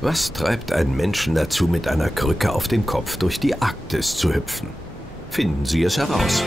Was treibt einen Menschen dazu, mit einer Krücke auf dem Kopf durch die Arktis zu hüpfen? Finden Sie es heraus.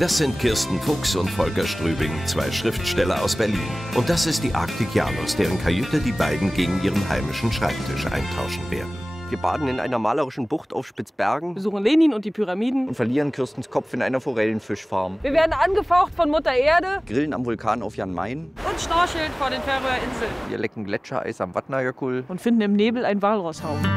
Das sind Kirsten Fuchs und Volker Strübing, zwei Schriftsteller aus Berlin. Und das ist die Arktik Janus, deren Kajüte die beiden gegen ihren heimischen Schreibtisch eintauschen werden. Wir baden in einer malerischen Bucht auf Spitzbergen. Besuchen Lenin und die Pyramiden. Und verlieren Kirstens Kopf in einer Forellenfischfarm. Wir werden angefaucht von Mutter Erde. Grillen am Vulkan auf Jan Mayen. Und schnorcheln vor den Färöerinseln. Wir lecken Gletschereis am Vatnajökull. Und finden im Nebel ein Walrosshaufen.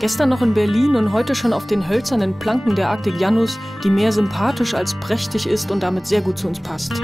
Gestern noch in Berlin und heute schon auf den hölzernen Planken der Arktik Janus, die mehr sympathisch als prächtig ist und damit sehr gut zu uns passt.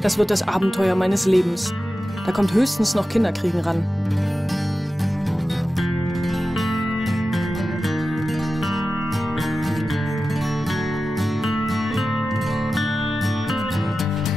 Das wird das Abenteuer meines Lebens. Da kommt höchstens noch Kinderkriegen ran.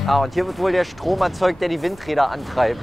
Ah, und hier wird wohl der Strom erzeugt, der die Windräder antreibt.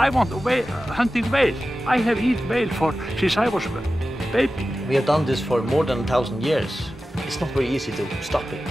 I want whale, hunting whale. I have eaten whale for since I was a baby. We have done this for more than a thousand years. It's not very easy to stop it.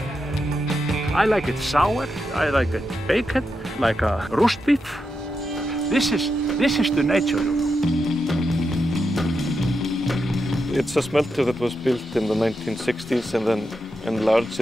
I like it sour. I like it baked, like a roast beef. This is this is the nature. It's a smelter that was built in the 1960s and then enlarged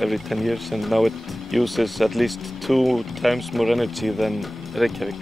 every 10 years and now it uses at least two times more energy than Reykjavik.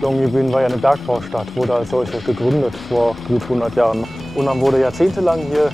Longyearbyen war ja eine Bergbaustadt, wurde als solche gegründet vor gut 100 Jahren. Und dann wurde jahrzehntelang hier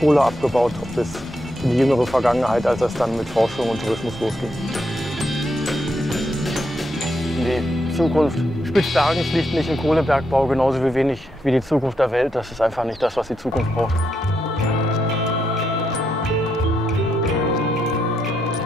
Kohle abgebaut bis die jüngere Vergangenheit, als es dann mit Forschung und Tourismus losging. Die Zukunft Spitzbergens liegt nicht im Kohlebergbau, genauso wie wenig wie die Zukunft der Welt. Das ist einfach nicht das, was die Zukunft braucht.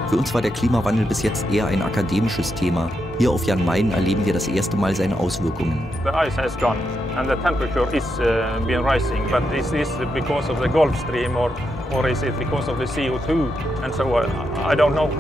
Für uns war der Klimawandel bis jetzt eher ein akademisches Thema. Hier auf Jan Mayen erleben wir das erste Mal seine Auswirkungen. The ice has gone and the temperature is uh, been rising. But is this because of the Gulf Stream or, or is it because of the CO2 and so on? I don't know.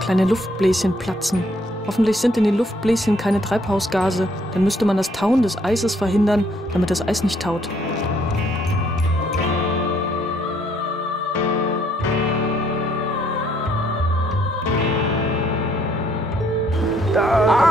Kleine Luftbläschen platzen. Hoffentlich sind in den Luftbläschen keine Treibhausgase. Dann müsste man das Tauen des Eises verhindern, damit das Eis nicht taut.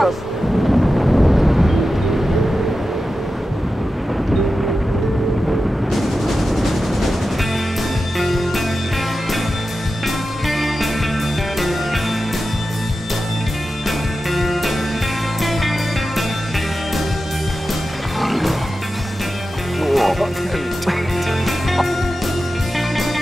Das.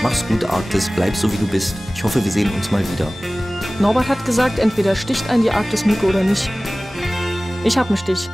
Mach's gut, Arktis, bleib so wie du bist. Ich hoffe, wir sehen uns mal wieder. Norbert hat gesagt, entweder sticht ein die Arktismücke oder nicht. Ich hab einen Stich.